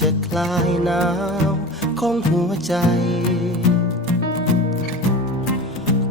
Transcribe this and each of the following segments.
จะคลายหนาวของหัวใจ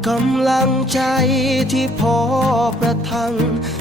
กำลังใจที่พอประทัง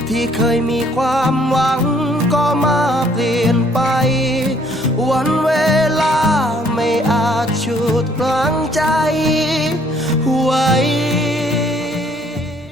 ที่เคยมีความหวังก็มาเปลี่ยนไป วันเวลาไม่อาจฉุดรั้งใจไว้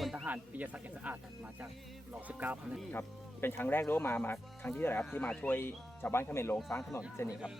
พลทหารปิยศักดิ์สะอาดมาจากรอ19พันครับ เป็นครั้งแรกหรือว่ามามาครั้งที่เท่าไหร่ครับที่มาช่วยชาวบ้านเขมรลงสร้างถนนเส้นนี้ครับ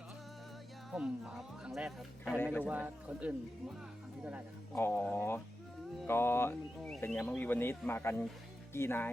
ผมมาครั้งแรกครับครั้งแรกไม่รู้เลยใช่ไหมว่าคนอื่นมาครั้งที่เท่าไหร่นะครับอ๋อ ก็ เป็นไงบ้างพี่วันนี้มากันกี่นาย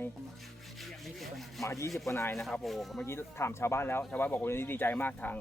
ไม่คิดว่านานมา 20 กว่านายนะครับโอ้โหเมื่อกี้ถามชาวบ้านแล้วชาวบ้านบอกว่าวันนี้ดีใจมากทาง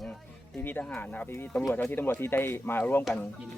พี่พี่ๆทหารนะครับพี่พี่ๆตำรวจเจ้าหน้าที่ตำรวจที่ได้มาร่วมกันยินดี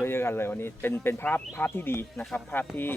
ด้วยกันเลยวันนี้เป็นเป็นภาพภาพที่ดีนะครับ ภาพที่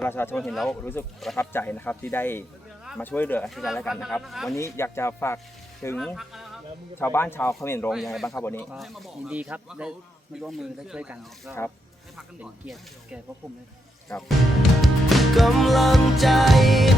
ประชาชนเห็นแล้วรู้สึกประทับใจนะครับที่ได้ มาช่วยเหลือที่กันและกันนะครับ วันนี้อยากจะฝากถึงชาวบ้านชาวเขมรโรงยังไงบ้างครับวันนี้ก็ยินดีครับได้มาร่วมมือได้ช่วยกันก็ครับ เป็นเกียรติแก่พวกผมเลยครับกำลังใจ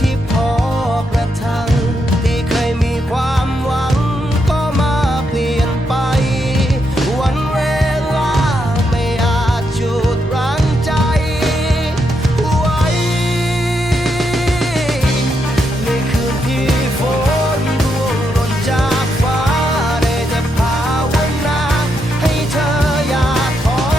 ที่พอประทัง